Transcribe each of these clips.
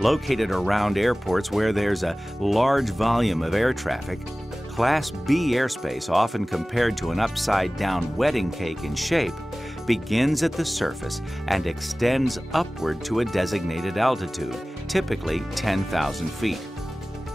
Located around airports where there's a large volume of air traffic, Class B airspace, often compared to an upside down wedding cake in shape, begins at the surface and extends upward to a designated altitude, typically 10,000 feet.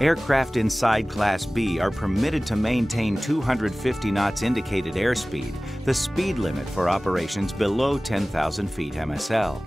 Aircraft inside Class B are permitted to maintain 250 knots indicated airspeed, the speed limit for operations below 10,000 feet MSL.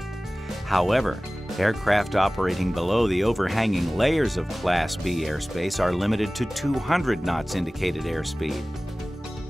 However, aircraft operating below the overhanging layers of Class B airspace are limited to 200 knots indicated airspeed.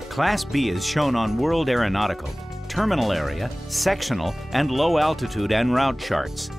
Class B is shown on World Aeronautical, terminal area, sectional, and low altitude en route charts.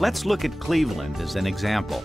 Let's look at Cleveland as an example.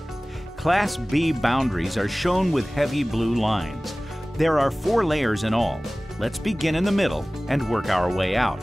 Class B boundaries are shown with heavy blue lines. There are four layers in all. Let's begin in the middle and work our way out.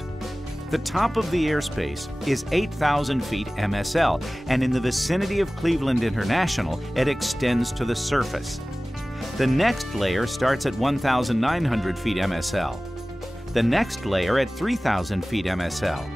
The top of the airspace is 8,000 feet MSL, and in the vicinity of Cleveland International, it extends to the surface. The next layer starts at 1,900 feet MSL. The next layer at 3,000 feet MSL.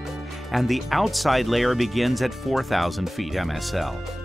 And the outside layer begins at 4,000 feet MSL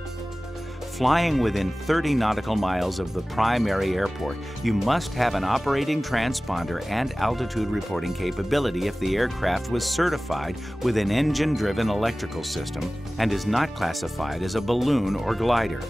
flying within 30 nautical miles of the primary airport, you must have an operating transponder and altitude reporting capability if the aircraft was certified with an engine-driven electrical system and is not classified as a balloon or glider.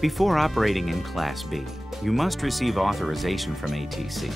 Before operating in Class B, you must receive authorization from ATC,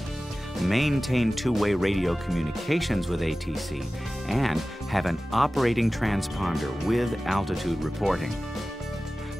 maintain two-way radio communications with ATC, and have an operating transponder with altitude reporting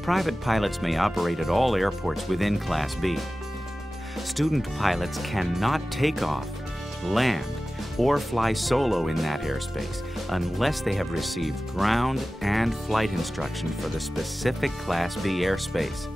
private pilots may operate at all airports within Class B. Student pilots cannot take off, land, or fly solo in that airspace unless they have received ground and flight instruction for the specific Class B airspace.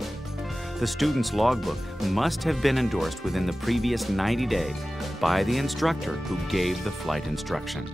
The student's logbook must have been endorsed within the previous 90 days by the instructor who gave the flight instruction.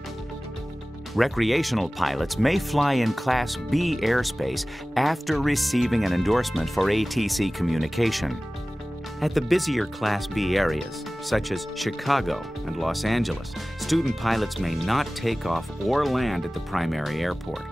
Recreational pilots may fly in Class B airspace after receiving an endorsement for ATC communication. At the busier Class B areas, such as Chicago and Los Angeles, student pilots may not take off or land at the primary airport.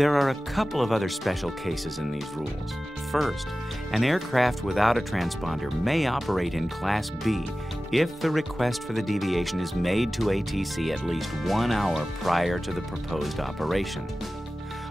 There are a couple of other special cases in these rules. First, an aircraft without a transponder may operate in Class B if the request for the deviation is made to ATC at least one hour prior to the proposed operation.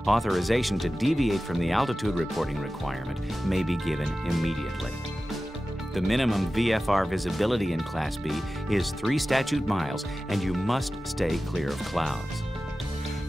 Authorization to deviate from the altitude reporting requirement may be given immediately. The minimum VFR visibility in Class B is 3 statute miles and you must stay clear of clouds.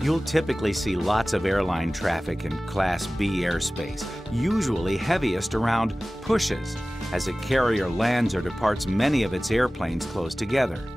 You'll typically see lots of airline traffic in Class B airspace, usually heaviest around pushes, as a carrier lands or departs many of its airplanes close together.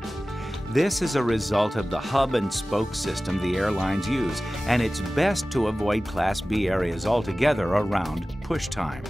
This is a result of the hub and spoke system the airlines use, and it's best to avoid Class B areas altogether around push time.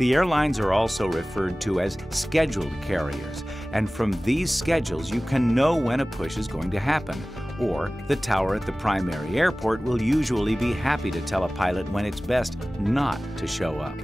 The airlines are also referred to as scheduled carriers, and from these schedules you can know when a push is going to happen, or the tower at the primary airport will usually be happy to tell a pilot when it's best not to show up.